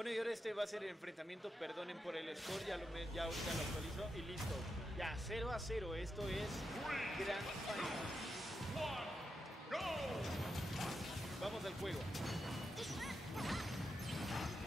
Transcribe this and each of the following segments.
Bueno, y ahora este va a ser el enfrentamiento, perdonen por el score, ya, lo, ya actualizo y listo. Ya, 0 a 0, esto es Final. Vamos al juego.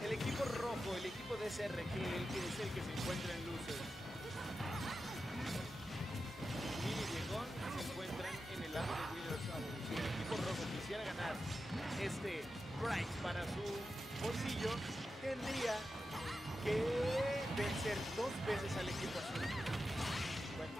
El equipo rojo, el equipo de SRG, el que es el que se encuentra en luces. Y Diegón se encuentran en el lado de Hour. Si el equipo rojo quisiera ganar este prize para su bolsillo, tendría que vencer dos veces al equipo azul. Bueno.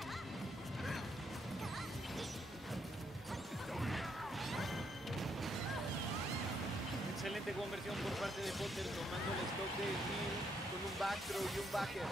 Excelente conversión por parte de Potter tomando el stock de Neil con un back throw y un backer.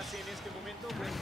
Hace en este momento. Triple.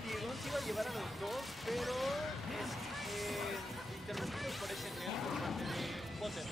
Diego se iba a llevar a los dos, pero es eh, interrumpido por ese Nel por parte de Potter.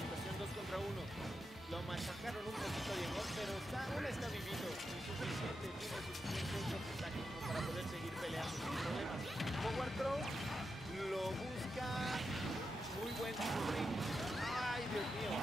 Situación 2 contra 1. Lo machacaron un poquito a Diego, pero está, aún está viviendo y suficiente, tiene suficiente para poder seguir peleando sin problemas. Forward throw, lo busca, muy buen spring. Ay, Dios mío.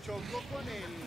Chocó con el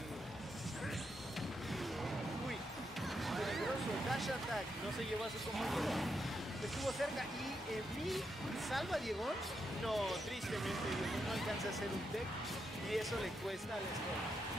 no se llevó a su compañero. Estuvo cerca y Emil salva a Diego. No, tristemente Diego no alcanza a hacer un deck y eso le cuesta al score.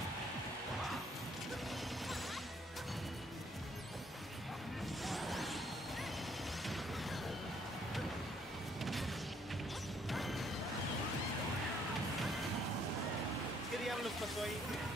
¿Qué diablos pasó ahí?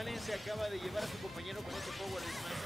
Mane se acaba de llevar a su compañero con ese power smash.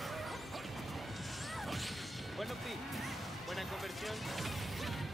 Bueno, Pi, buena conversión.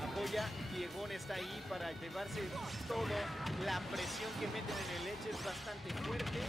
Apoya, Diegón está ahí para llevarse todo. La presión que meten en el leche es bastante fuerte.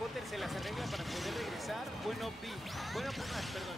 Potter se las arregla para poder regresar. Bueno, Pi, bueno, smash, perdón.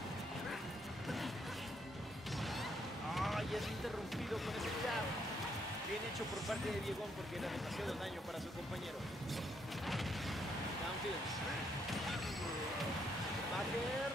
Ay, es interrumpido con ese jab. Bien hecho por parte de Diegón porque era demasiado daño para su compañero. Backer.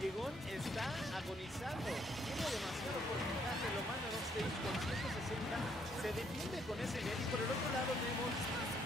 Diegón está agonizando. Tiene demasiado porcentaje. Lo manda a stage con 160. Se defiende con ese net. Y por el otro lado vemos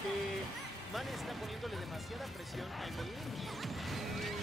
que Mane está poniéndole demasiada presión a Emil.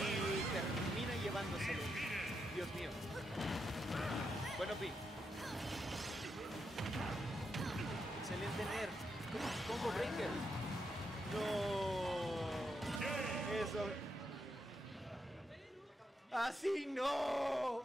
Y termina llevándoselo. Dios mío. Bueno, Pi. Excelente Ner. Combo Breaker. Así no.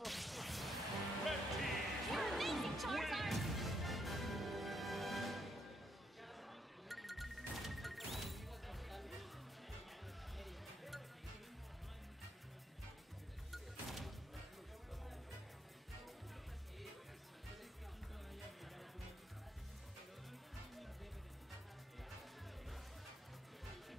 Amazing Charizard!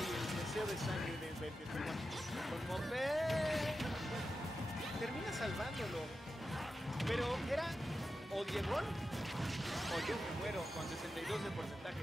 Y el deseo de sangre de 21. Con termina salvándolo. Pero era o Diegón o yo me muero con 62 de porcentaje.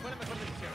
Fue la mejor decisión.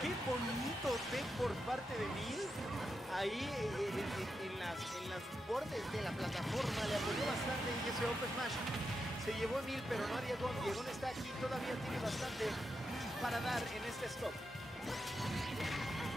Qué bonito deck por parte de Mil. Ahí eh, en, en- en las, en las bordes de la plataforma le apoyó bastante y ese Open Smash. Se llevó a Mil, pero no a Diegón. Diegón está aquí, todavía tiene bastante para dar en este stop.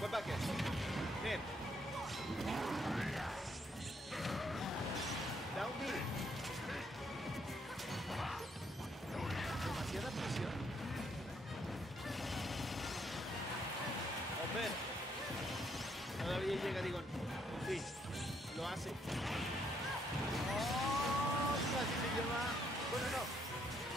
Buen backer. Bien. Down B.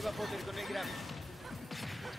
Ya iba Potter con el grab.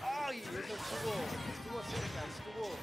¡Ay! Eso estuvo, estuvo cerca, estuvo,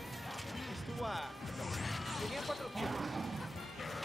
estuvo a... Tenía cuatro tiempos.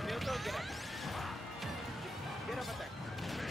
Neutral get up. Get up attack.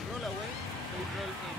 Roll away y roll in.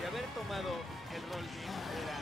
De haber tomado el roll in era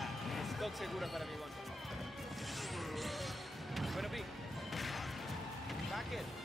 stock segura para mi Gon. Bueno, Pi. Backer.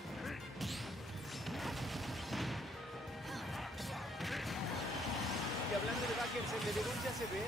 El de Devon ya se ve.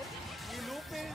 Y Lupe.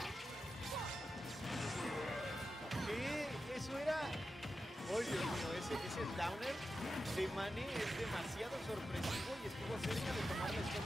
¿Qué? Eso era. Oh, Dios mío, ese, ese downer de Mane es demasiado sorpresivo y estuvo cerca de tomar la stop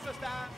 Esto está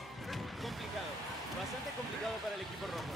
complicado. Bastante complicado para el equipo rojo.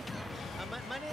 Mane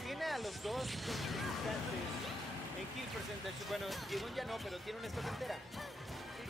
tiene a los dos contrincantes en kill percentage. Bueno, Diego ya no, pero tiene una stock entera.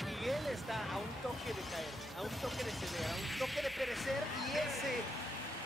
Y él está a un toque de caer, a un toque de ceder, a un toque de perecer. Y ese,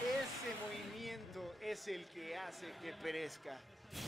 ese movimiento es el que hace que perezca.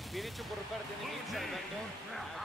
Bien hecho por parte de Mil, salvando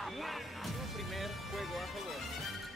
aquí su primer juego a favor.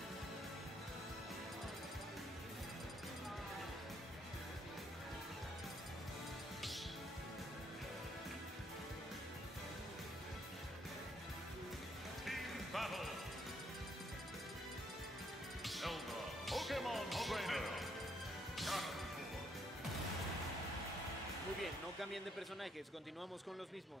Bien, no cambien de personajes, continuamos con los mismos.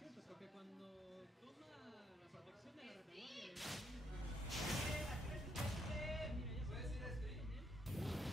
Pues porque cuando toma la protección de la retaguardia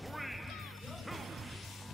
Three, two,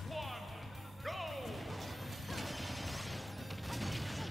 one, go!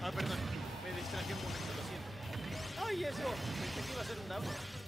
Ah, perdón, me distraje un momento, lo siento. ¡Ay, eso! Pensé que iba a ser un down.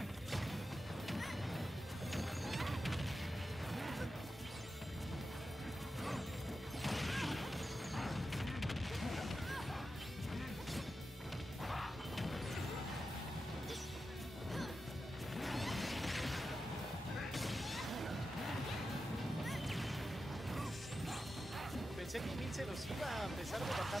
Se los iba a empezar a bajar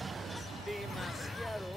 demasiado.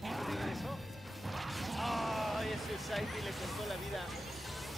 Regresó. ¡Ay, ese side le costó la vida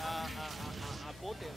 a, a, a, a- Potter!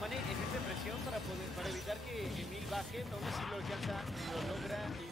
Mane, esta presión para, poder, para evitar que Emil baje, aún así lo alcanza, lo logra y,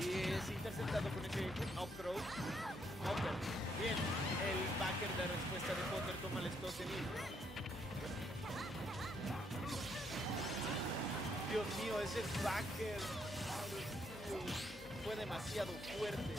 y es ese up throw. Bien, el backer de respuesta de Potter toma el stop de. Dios mío, ese backer fue demasiado fuerte.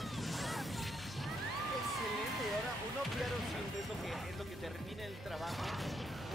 Excelente. Ahora un Opiaro Shield es lo que es lo que termina el trabajo.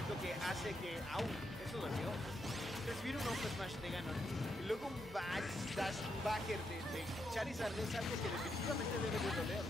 Es lo que hace que. ¡Au! Eso dolió. Recibir un Up Smash de Ganon. Luego un back, dash, backer de, de Charizard es algo que definitivamente debe de doler.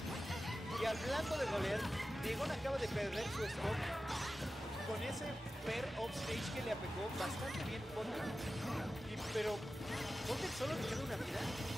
Y hablando de doler, Diego acaba de perder su stop con ese pair off stage que le aplicó bastante bien Potter. Pero Potter solo le queda una vida.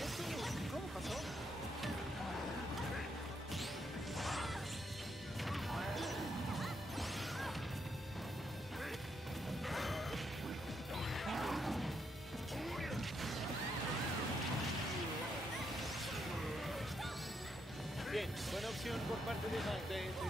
Opción por parte de,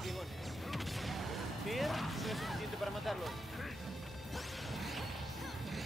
Diego. Nair no es suficiente para matarlo.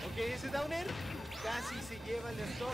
Ok, ese downer casi se lleva el stock.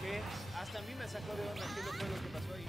Que hasta a mí me sacó de onda qué fue lo que pasó ahí.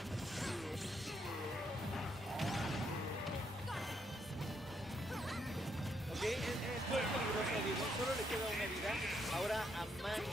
Ok, es- es peligroso, Diego. Solo le queda una vida. Ahora a Mane.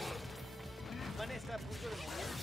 Mane está a punto de morir.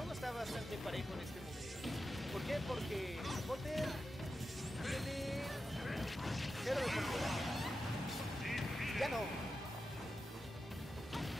Juego está bastante parejo en este momento. ¿Por qué? Porque Potter tiene cero. Ya no.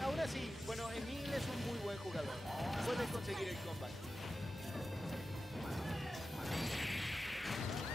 Aún así, bueno, Emil es un muy buen jugador. Puede conseguir el comeback.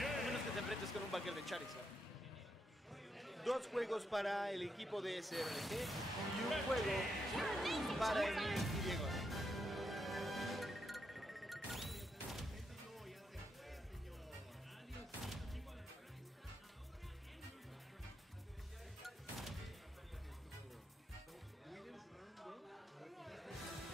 A menos que te enfrentes con un backer de Charizard. Dos juegos para el equipo de SRG y un juego para Emil y Diego.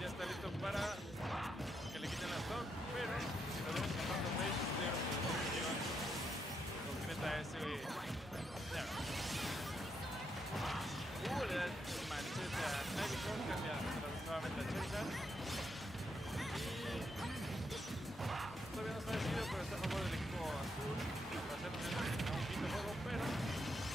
Ya está listo para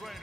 Vamos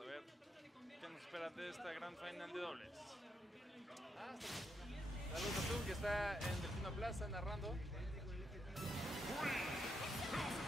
a ver qué nos espera de esta gran final de dobles. Saludos a que está en Delfino Plaza narrando.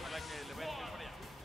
Ojalá que le vaya por allá.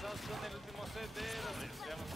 Samsung en el último set de los mexicanos.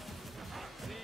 Si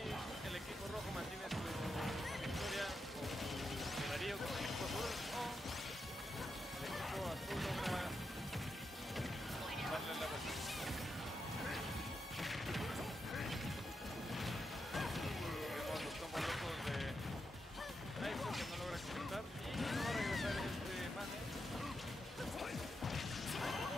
el equipo rojo mantiene su victoria con su Darío con el equipo azul o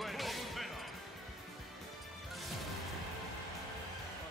Vamos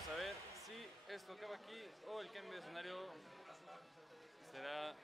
a ver si esto acaba aquí o el cambio de escenario será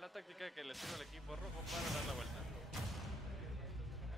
la táctica que le sirve al equipo rojo para dar la vuelta.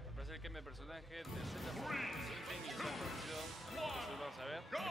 Al parecer el cambio de personaje del Z por Vamos a ver.